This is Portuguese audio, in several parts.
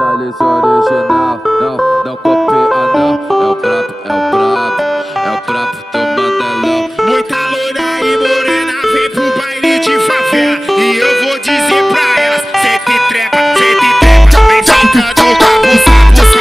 Charles original, não, não copia não. É o brabo, é o brabo, é o brabo do Mandelão. Muita loira e morena vem pro baile de favela. E eu vou dizer pra elas: sente trepa, sente trepa. Vem sentando com a buça, buça.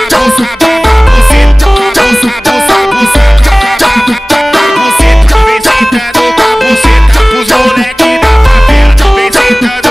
Vem sentando com a buceta pros moleque da favela. Vem sentando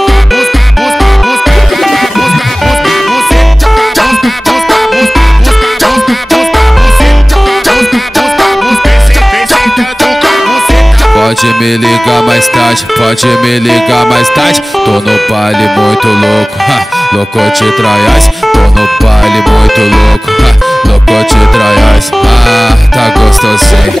Pode me ligar mais tarde, pode me ligar mais tarde. Tô no baile muito louco, ha, louco de traias. Tô no baile muito louco, ha, louco de traias. Ah, tá gostosinho,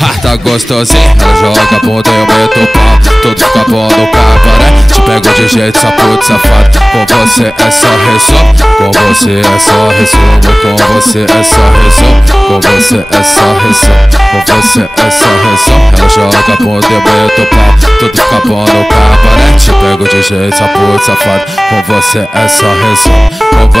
ah, tá gostosinho. Ela joga a bunda e eu meto o pau. Tudo fica bom no cabaré. Te pego de jeito, sapudo safado. Com você é só resumo, com você é só resumo. Com você é só resumo, com você é só resumo. Com você é só resumo. Ela joga a bunda e eu meto o pau. Tudo fica bom no cabaré. Te pego de jeito, sapudo safado. Com você é só resumo, com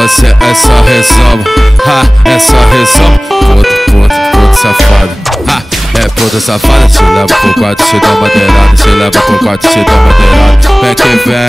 você é só resumo. Ha, é só resumo. Puto, puto, puto safado. É puta safada, te leva pro quarto, te dá madeirada Te leva pro quarto, te dá madeirada Vem que vem,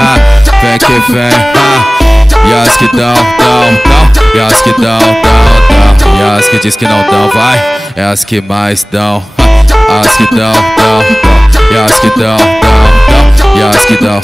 haha, vem que vem, ha. Yas que dão, dão, dão. Yas que dão, dão, dão. Yas que diz que não dão, vai. É as que mais dão, ha. As que dão, dão, dão. Yas que dão, dão, dão. Yas que dão,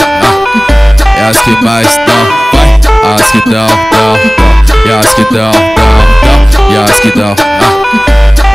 É as que mais dão, vai. As que dão, dão, dão. Yas que dão, dão, dão. Yas que dão,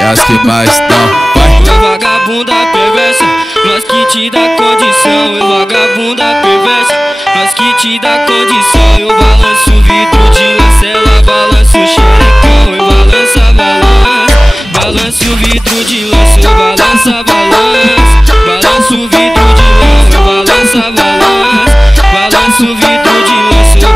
é as que mais dão, vai. Vagabunda perversa, nós que te dá condição. Oi vagabunda perversa, nós que te dá condição. Eu balanço o vidro de lança, ela balança o xerecão. Eu balança, balança, balança o vidro de lança. Eu balança, balança, balança o vidro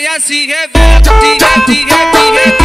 ella sigue, sigue, sigue, sigue.